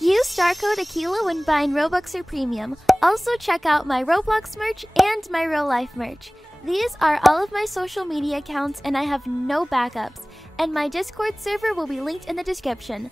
Use star code Akeila when buying Robux or Premium. Also, check out my Roblox merch and my real life merch. These are all of my social media accounts, and I have no backups. And my Discord server will be linked in the description.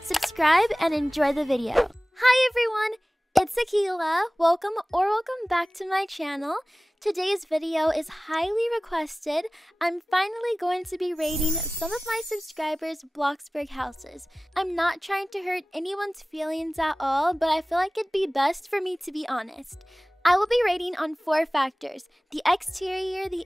Subscribe and enjoy the video. Hi everyone, it's Akeila. Welcome or welcome back to my channel. Today's video is highly requested. I'm finally going to be rating some of my subscribers' Bloxburg houses. I'm not trying to hurt anyone's feelings at all, but I feel like it'd be best for me to be honest. I will be rating on four factors the exterior, the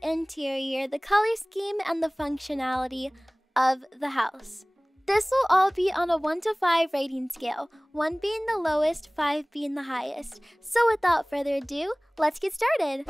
interior, the color scheme, and the functionality of the house. This will all be on a 1 to 5 rating scale, 1 being the lowest, 5 being the highest. So without further ado, let's get started.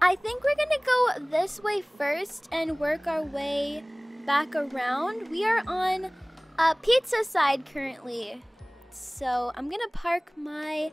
I think we're gonna go this way first and work our way back around. We are on a pizza side currently. So I'm gonna park my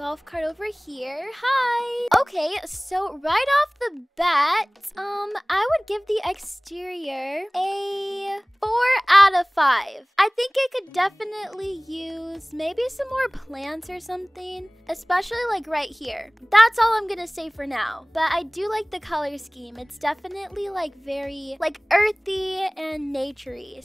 golf cart over here. Hi! Okay, so right off the bat, um, I would give the exterior a 4 out of 5. I think it could definitely use maybe some more plants or something, especially like right here. That's all I'm gonna say for now, but I do like the color scheme. It's definitely like very like earthy and naturey.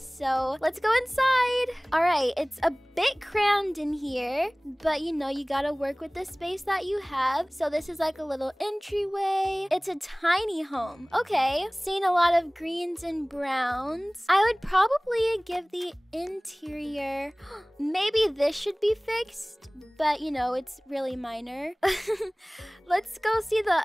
So let's go inside. All right, it's a bit crammed in here, but you know, you gotta work with the space that you have. So this is like a little entryway. It's a tiny home. Okay, seeing a lot of greens and browns. I would probably give the interior, maybe this should be fixed, but you know, it's really minor. Let's go see the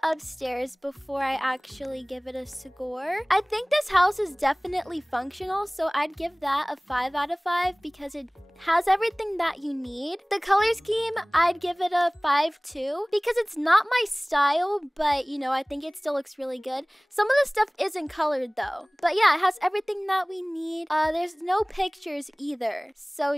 upstairs before I actually give it a score. I think this house is definitely functional, so I'd give that a 5 out of 5 because it has everything that you need. The color scheme, I'd give it a 5 too because it's not my style, but you know, I think it still looks really good. Some of the stuff isn't colored though. But yeah, it has everything that we need. Uh, there's no pictures either. So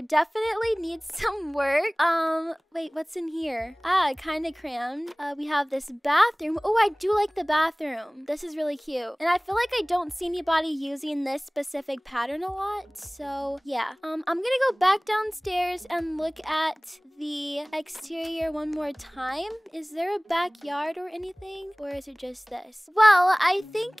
definitely needs some work. Um, wait, what's in here? Ah, kind of crammed. Uh, we have this bathroom. Oh, I do like the bathroom. This is really cute. And I feel like I don't see anybody using this specific pattern a lot. So yeah, um, I'm gonna go back downstairs and look at the exterior one more time. Is there a backyard or anything? Or is it just this? Well, I think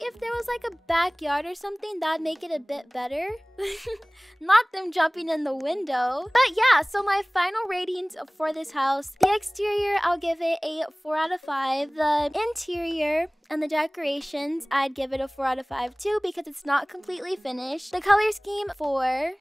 if there was like a backyard or something, that'd make it a bit better. Not them jumping in the window. But yeah, so my final ratings for this house. The exterior, I'll give it a 4 out of 5. The interior and the decorations, I'd give it a 4 out of 5 too because it's not completely finished. The color scheme, 4.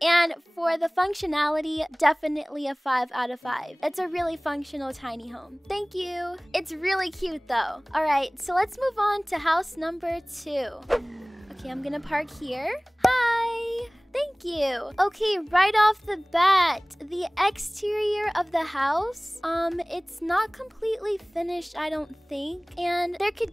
And for the functionality, definitely a 5 out of 5. It's a really functional tiny home. Thank you. It's really cute though. All right, so let's move on to house number 2. Okay, I'm gonna park here. Hi. Thank you. Okay, right off the bat, the exterior of the house, um, it's not completely finished, I don't think. And there could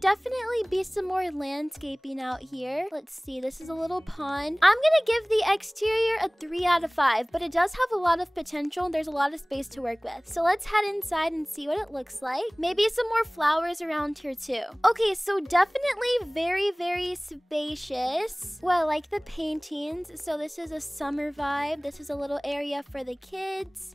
definitely be some more landscaping out here. Let's see, this is a little pond. I'm gonna give the exterior a 3 out of 5, but it does have a lot of potential. And there's a lot of space to work with. So let's head inside and see what it looks like. Maybe some more flowers around here too. Okay, so definitely very, very spacious. Well, I like the paintings. So this is a summer vibe. This is a little area for the kids.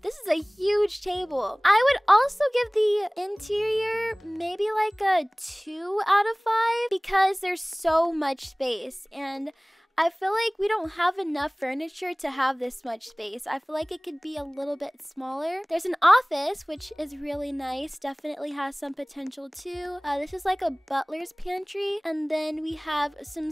This is a huge table. I would also give the interior maybe like a 2 out of 5 because there's so much space and I feel like we don't have enough furniture to have this much space. I feel like it could be a little bit smaller. There's an office, which is really nice. Definitely has some potential too. Uh, this is like a butler's pantry. And then we have some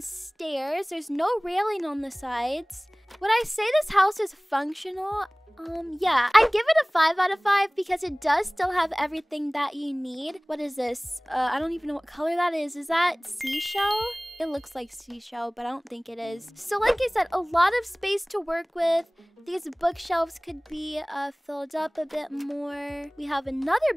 stairs. There's no railing on the sides. Would I say this house is functional? Um, yeah. I'd give it a 5 out of 5 because it does still have everything that you need. What is this? Uh, I don't even know what color that is. Is that seashell? It looks like seashell, but I don't think it is. So like I said, a lot of space to work with. These bookshelves could be uh, filled up a bit more. We have another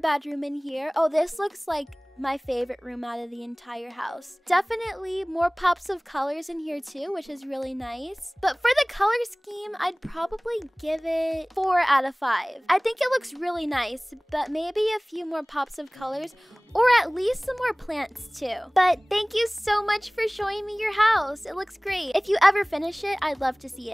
bedroom in here. Oh, this looks like my favorite room out of the entire house. Definitely more pops of colors in here too, which is really nice. But for the color scheme, I'd probably give it 4 out of 5. I think it looks really nice, but maybe a few more pops of colors or at least some more plants too. But thank you so much for showing me your house. It looks great. If you ever finish it, I'd love to see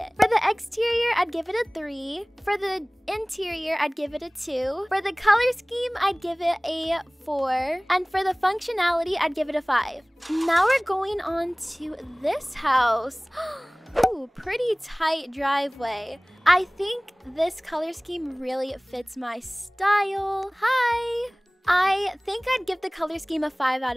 it. For the exterior, I'd give it a 3. For the interior, I'd give it a 2. For the color scheme, I'd give it a 4. And for the functionality, I'd give it a 5. Now we're going on to this house. Ooh, pretty tight driveway. I think this color scheme really fits my style. Hi! I think I'd give the color scheme a 5 out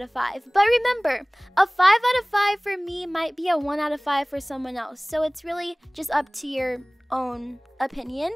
of 5. But remember, a 5 out of 5 for me might be a 1 out of 5 for someone else. So it's really just up to your own opinion.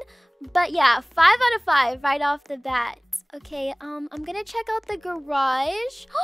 But yeah, 5 out of 5 right off the bat. Okay, um, I'm gonna check out the garage.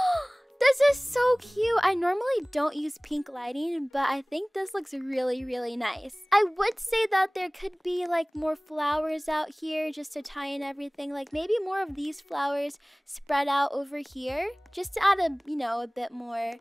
This is so cute. I normally don't use pink lighting, but I think this looks really, really nice. I would say that there could be like more flowers out here just to tie in everything. Like maybe more of these flowers spread out over here just to add a, you know, a bit more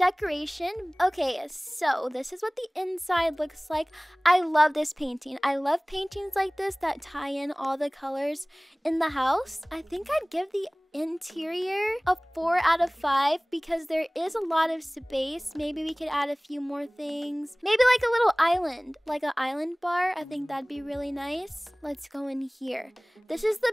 decoration. Okay, so this is what the inside looks like. I love this painting. I love paintings like this that tie in all the colors in the house. I think I'd give the interior a 4 out of 5 because there is a lot of space. Maybe we could add a few more things. Maybe like a little island, like an island bar. I think that'd be really nice. Let's go in here. This is the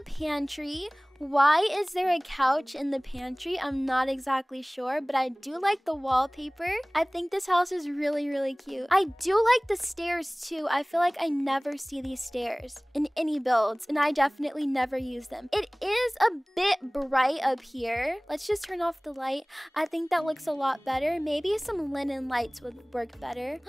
pantry. Why is there a couch in the pantry? I'm not exactly sure, but I do like the wallpaper. I think this house is really, really cute. I do like the stairs too. I feel like I never see these stairs in any builds, and I definitely never use them. It is a bit up here. Let's just turn off the light. I think that looks a lot better. Maybe some linen lights would work better.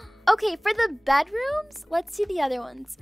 okay, for the bedrooms, let's see the other ones.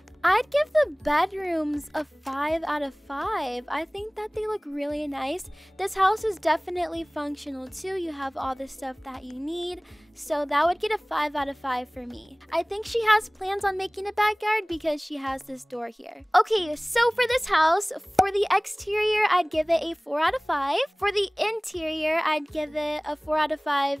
I'd give the bedrooms a 5 out of 5. I think that they look really nice. This house is definitely functional too. You have all the stuff that you need. So that would get a 5 out of 5 for me. I think she has plans on making a backyard because she has this door here. Okay, so for this house, for the exterior, I'd give it a 4 out of 5. For the interior, I'd give it a 4 out of 5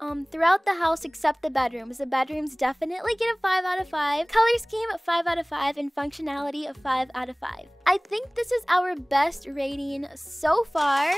um, throughout the house except the bedrooms. The bedrooms definitely get a 5 out of 5. Color scheme, 5 out of 5. And functionality, a 5 out of 5. I think this is our best rating so far.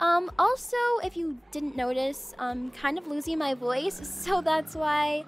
Um, also, if you didn't notice, I'm kind of losing my voice, so that's why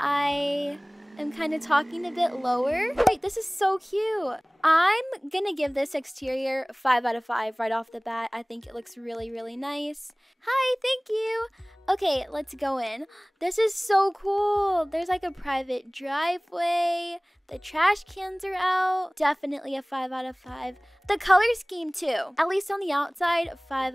I am kind of talking a bit lower. Wait, this is so cute. I'm gonna give this exterior 5 out of 5 right off the bat. I think it looks really, really nice. Hi, thank you. Okay, let's go in. This is so cool. There's like a private driveway. The trash cans are out. Definitely a 5 out of 5. The color scheme too. At least on the outside, 5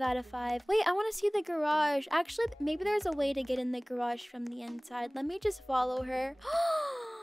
out of 5. Wait, I want to see the garage. Actually, maybe there's a way to get in the garage from the inside. Let me just follow her. Oh,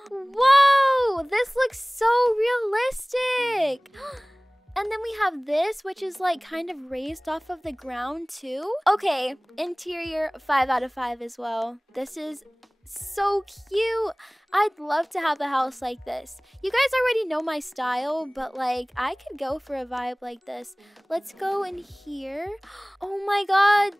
Whoa! This looks so realistic! And then we have this, which is like kind of raised off of the ground too. Okay, interior, 5 out of 5 as well. This is so cute. I'd love to have a house like this. You guys already know my style, but like I could go for a vibe like this. Let's go in here. Oh my god,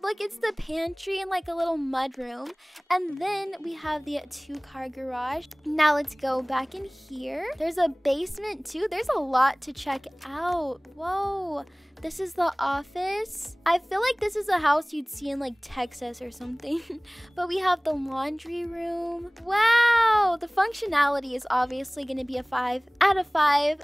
look, it's the pantry and like a little mud room. And then we have the two car garage. Now let's go back in here. There's a basement too. There's a lot to check out. Whoa. This is the office. I feel like this is a house you'd see in like Texas or something. but we have the laundry room. Wow, the functionality is obviously going to be a 5 out of 5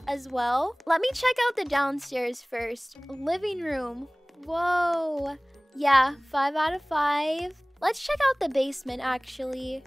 as well. Let me check out the downstairs first. Living room. Whoa. Yeah, 5 out of 5. Let's check out the basement actually.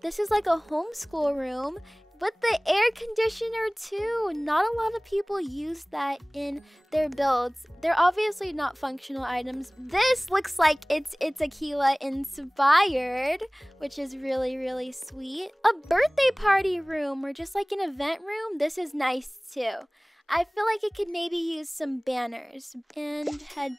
This is like a homeschool room with the air conditioner too. Not a lot of people use that in their builds. They're obviously not functional items. This looks like it's it's Akeila inspired, which is really really sweet. A birthday party room or just like an event room. This is nice too. I feel like it could maybe use some banners. And head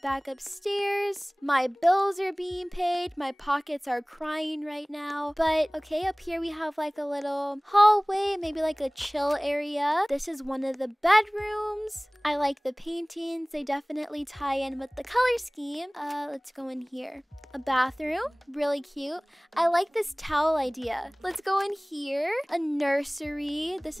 back upstairs. My bills are being paid. My pockets are crying right now. But okay, up here we have like a little hallway, maybe like a chill area. This is one of the bedrooms. I like the paintings. They definitely tie in with the color scheme. Uh, let's go in here. A bathroom, really cute. I like this towel idea. Let's go in here. A nursery. This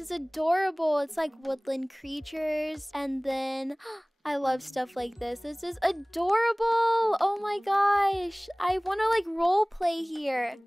is adorable. It's like woodland creatures. And then I love stuff like this. This is adorable. Oh my gosh. I want to like role play here.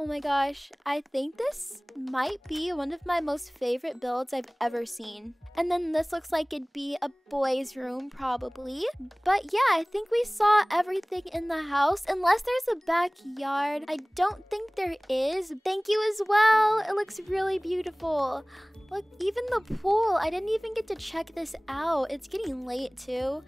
Oh my gosh, I think this might be one of my most favorite builds I've ever seen. And then this looks like it'd be a boy's room, probably. But yeah, I think we saw everything in the house. Unless there's a backyard, I don't think there is. Thank you as well. It looks really beautiful. Look, even the pool. I didn't even get to check this out. It's getting late too.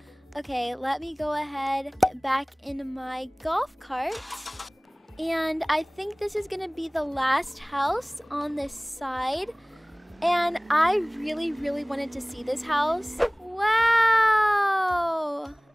Okay, let me go ahead, get back in my golf cart. And I think this is to be the last house on this side. And I really, really wanted to see this house. Wow!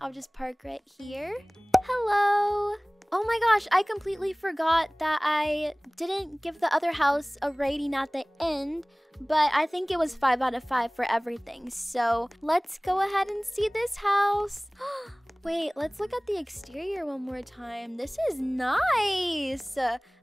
I'll just park right here. Hello! Oh my gosh, I completely forgot that I didn't give the other house a rating at the end, but I think it was 5 out of 5 for everything. So let's go ahead and see this house. Oh Wait, let's look at the exterior one more time. This is nice.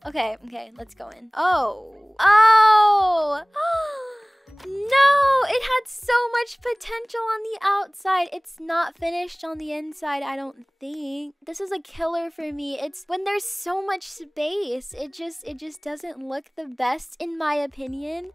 Okay, okay, let's go in. Oh, oh. No, it had so much potential on the outside. It's not finished on the inside, I don't think. This is a killer for me. It's when there's so much space. It just it just doesn't look the best in my opinion.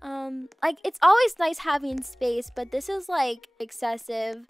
Um like it's always nice having space, but this is like excessive.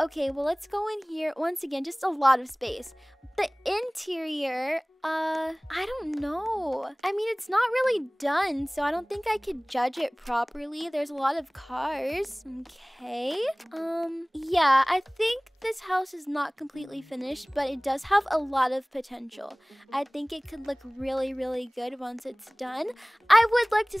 Okay, well, let's go in here. Once again, just a lot of space. The interior, uh, I don't know. I mean, it's not really done, so I don't think I could judge it properly. There's a lot of cars. Okay. Um, yeah, I think this house is not completely finished, but it does have a lot of potential. I think it could look really, really good once it's done. I would like to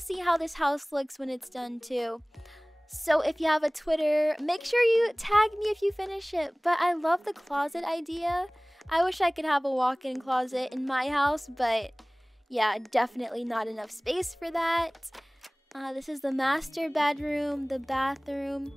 see how this house looks when it's done, too. So if you have a Twitter, make sure you tag me if you finish it. But I love the closet idea. I wish I could have a walk-in closet in my house, but yeah, definitely not enough space for that. Uh, this is the master bedroom, the bathroom.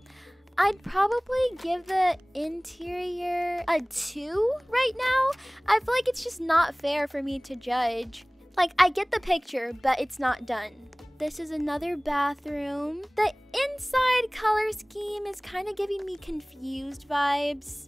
I'd probably give the interior a 2 right now. I feel like it's just not fair for me to judge. Like, I get the picture, but it's not done. This is another bathroom. The inside color scheme is kind of giving me confused vibes.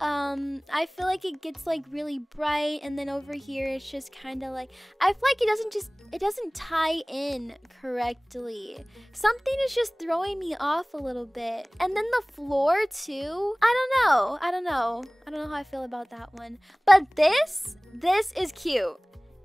Um, I feel like it gets like really bright and then over here it's just kind of like I feel like it doesn't just it doesn't tie in correctly. Something is just throwing me off a little bit. And then the floor too. I don't know. I don't know. I don't know how I feel about that one. But this, this is cute.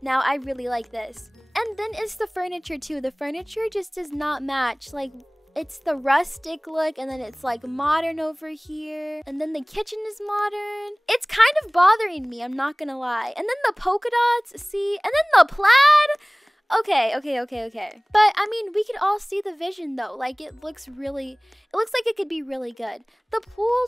Now I really like this. And then it's the furniture too. The furniture just does not match. Like it's the rustic look and then it's like modern over here. And then the kitchen is modern. It's kind of bothering me i'm not gonna lie. And then the polka dots see? And then the plaid. Okay okay okay okay. But i mean we could all see the vision though. Like it looks really it looks like it could be really good. The pool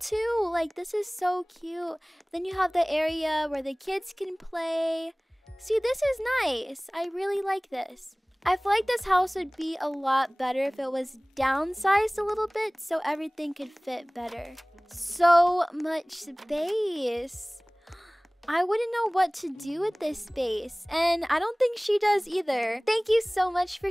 too. Like this is so cute. Then you have the area where the kids can play See, this is nice. I really like this. I feel like this house would be a lot better if it was downsized a little bit so everything could fit better. So much space. I wouldn't know what to do with this space, and I don't think she does either. Thank you so much for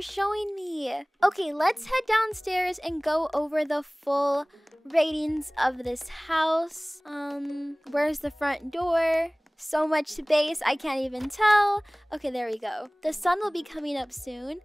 showing me. Okay, let's head downstairs and go over the full ratings of this house. Um, where's the front door? So much space, I can't even tell. Okay, there we go. The sun will be coming up soon.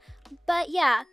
But yeah,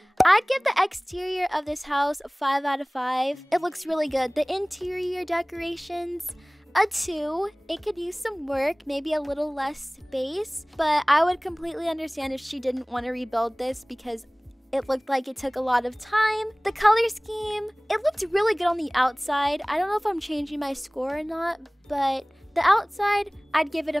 I'd give the exterior of this house 5 out of 5. It looks really good. The interior decorations, a 2. It could use some work, maybe a little less space. But I would completely understand if she didn't want to rebuild this because it looked like it took a lot of time. The color scheme, it looked really good on the outside. I don't know if I'm changing my score or not, but The outside, I'd give it a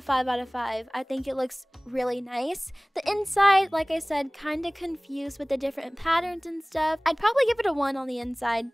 5 out of 5. I think it looks really nice. The inside, like I said, kind of confused with the different patterns and stuff. I'd probably give it a 1 on the inside.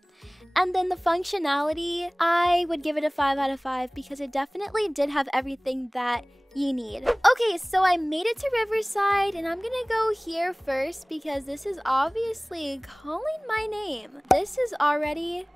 And then the functionality, I would give it a 5 out of 5 because it definitely did have everything that you need. Okay, so I made it to Riverside and I'm gonna go here first because this is obviously calling my name. This is already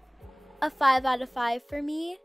a 5 out of 5 for me.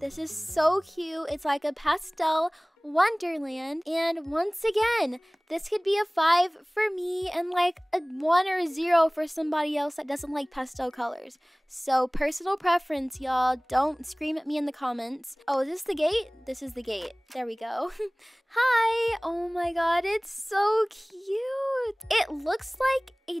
This is so cute. It's like a pastel wonderland. And once again, this could be a 5 for me and like a 1 or a 0 for somebody else that doesn't like pastel colors. So personal preference, y'all. Don't scream at me in the comments. Oh, is this the gate? This is the gate. There we go. Hi! Oh my god, it's so cute! It looks like a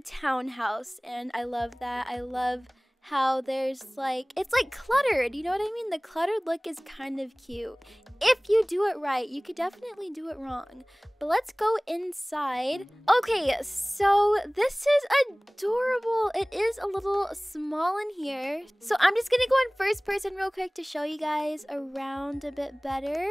townhouse and I love that. I love how there's like it's like cluttered you know what i mean? The cluttered look is kind of cute. If you do it right you could definitely do it wrong. But let's go inside. Okay so this is adorable. It is a little small in here. So i'm just gonna go in first person real quick to show you guys around a bit better.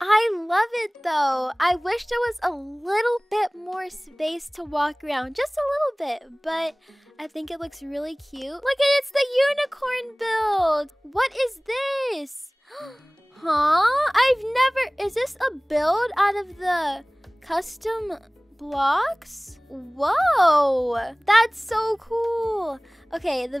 I love it though. I wish there was a little bit more space to walk around just a little bit but I think it looks really cute. Look at it's the unicorn build. What is this? huh? I've never, is this a build out of the custom blocks? Whoa, that's so cool. Okay, the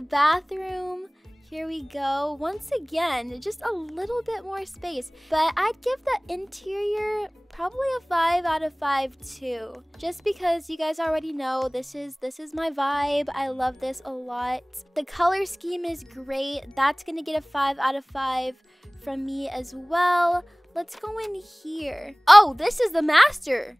bathroom. Here we go. Once again, just a little bit more space. But I'd give the interior probably a 5 out of 5 too. Just because you guys already know this is this is my vibe. I love this a lot. The color scheme is great. That's going to get a 5 out of 5 from me as well. Let's go in here. Oh, this is the master.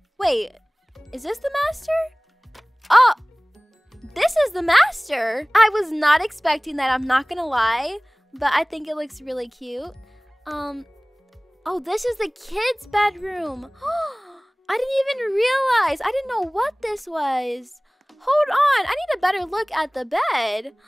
Wait, is this the master? Oh, this is the master. I was not expecting that, I'm not gonna lie. But I think it looks really cute. Um, oh, this is the kids' bedroom. I didn't even realize. I didn't know what this was. Hold on, I need a better look at the bed.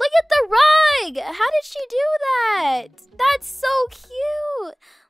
Look at the rug. How did she do that? That's so cute.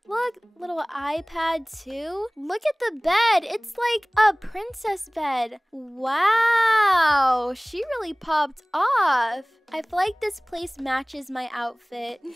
Look, little iPad too. Look at the bed. It's like a princess bed. Wow, she really popped off. I feel like this place matches my outfit.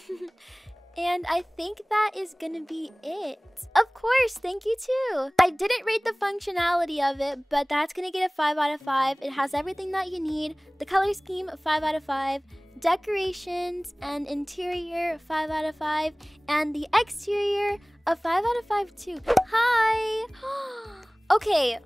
And I think that is gonna be it. Of course, thank you too. I didn't rate the functionality of it, but that's gonna get a 5 out of 5. It has everything that you need. The color scheme, 5 out of 5 decorations and interior 5 out of 5 and the exterior a 5 out of 5 too. Hi! Okay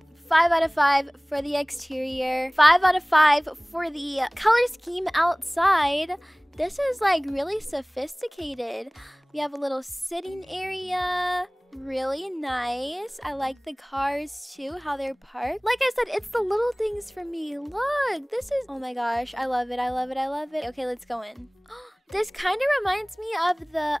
5 out of 5 for the exterior 5 out of 5 for the color scheme outside. This is like really sophisticated we have a little sitting area really nice. I like the cars too, how they're parked. Like I said, it's the little things for me. Look, this is, oh my gosh, I love it, I love it, I love it. Okay, let's go in. This kind of reminds me of the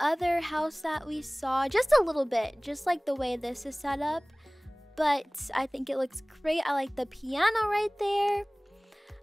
other house that we saw, just a little bit, just like the way this is set up. But I think it looks great. I like the piano right there.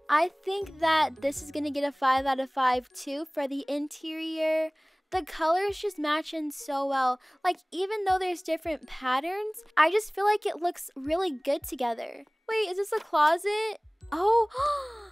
I think that this is going to get a 5 out of 5 too for the interior the colors just match in so well. Like, even though there's different patterns, I just feel like it looks really good together. Wait, is this a closet? Oh,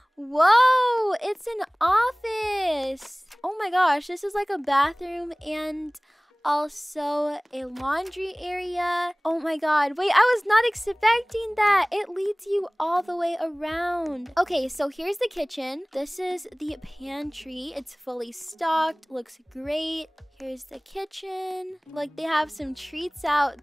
whoa, it's an office. Oh my gosh, this is like a bathroom and also a laundry area. Oh my god, wait, I was not expecting that. It leads you all the way around. Okay, so here's the kitchen. This is the pantry. It's fully stocked, looks great. Here's the kitchen. Like they have some treats out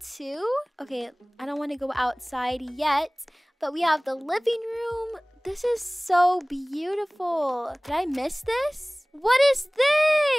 too. Okay, I don't want to go outside yet, but we have the living room. This is so beautiful. Did I miss this? What is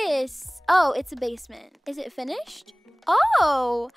this? Oh, it's a basement. Is it finished? Oh,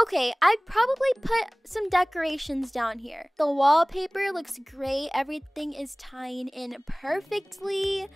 okay. I'd probably put some decorations down here. The wallpaper looks great. Everything is tying in perfectly.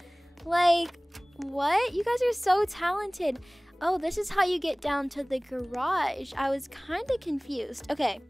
Like, what? You guys are so talented. Oh, this is how you get down to the garage. I was kind of confused. Okay,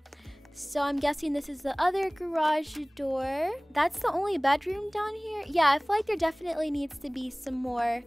so I'm guessing this is the other garage door. That's the only bedroom down here. Yeah, I feel like there definitely needs to be some more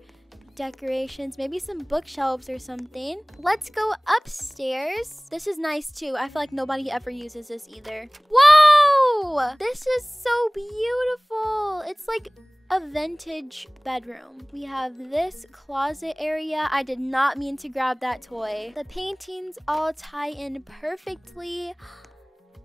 decorations, maybe some bookshelves or something. Let's go upstairs. This is nice too. I feel like nobody ever uses this either. Whoa! This is so beautiful. It's like a vintage bedroom. We have this closet area. I did not mean to grab that toy. The paintings all tie in perfectly.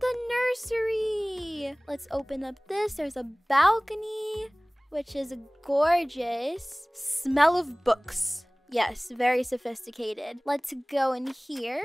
The nursery. Let's open up this. There's a balcony, which is gorgeous. Smell of books. Yes, very sophisticated. Let's go in here.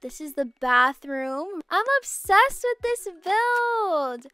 This is the bathroom. I'm obsessed with this build.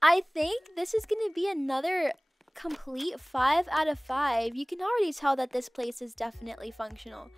I think this is going to be another complete 5 out of 5. You can already tell that this place is definitely functional.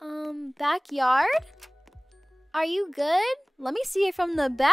Um, backyard? Are you good? Let me see it from the back.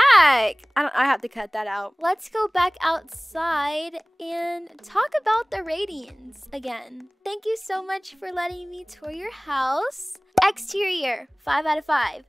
I don't I have to cut that out. Let's go back outside and talk about the ratings again. Thank you so much for letting me tour your house. Exterior, 5 out of 5.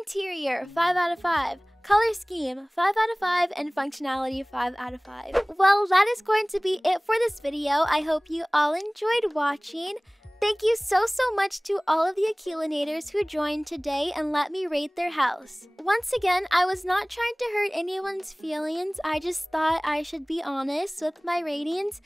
Interior, 5 out of 5. Color scheme, 5 out of 5, and functionality, 5 out of 5. Well, that is going to be it for this video. I hope you all enjoyed watching. Thank you so, so much to all of the Aquilinators who joined today and let me rate their house. Once again, I was not trying to hurt anyone's feelings. I just thought I should be honest with my ratings.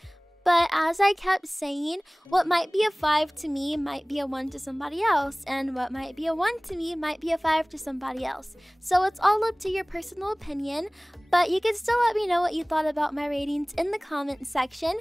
But as I kept saying, what might be a 5 to me might be a 1 to somebody else, and what might be a 1 to me might be a 5 to somebody else. So it's all up to your personal opinion, but you can still let me know what you thought about my ratings in the comment section.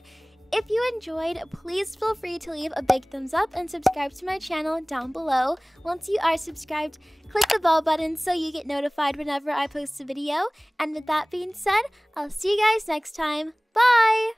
If you enjoyed, please feel free to leave a big thumbs up and subscribe to my channel down below. Once you are subscribed, click the bell button so you get notified whenever I post a video. And with that being said, I'll see you guys next time. Bye!